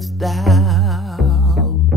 doubt.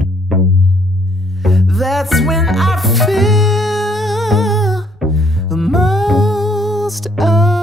That's when I feel the most alive.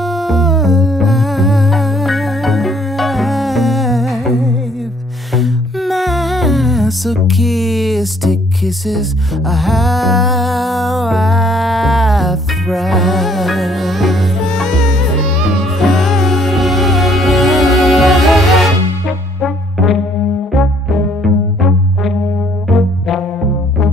Masochistic kisses are how I thrive.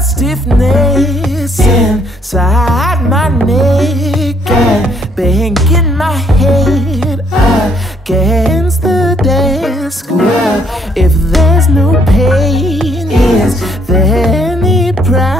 Stiffness inside my neck and banging my head against the desk. Well, if there's no pain, is there any progress?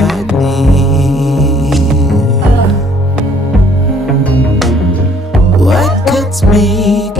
What me, me,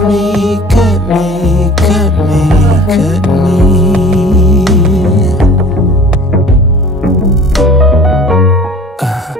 me, cut me, cut me, cut me. Uh,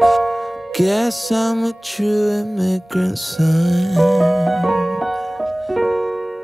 Guess I'm a true immigrant son.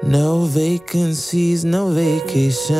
No vacancies, no vacations.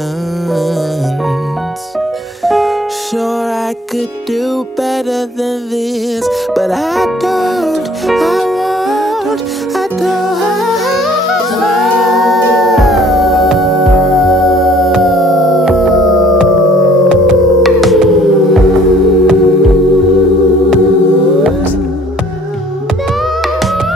Sure, I could do better than this, but I don't, I won't, I don't.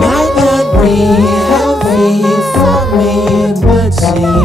Might not be healthy for me, but seemingly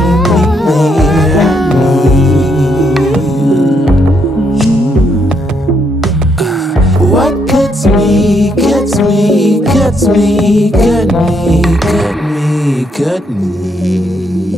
cuts me, cut me, cut me, cut me.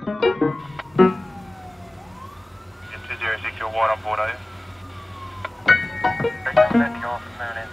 Just 2061 on board, are you? Breakdown 50 off, Maryland,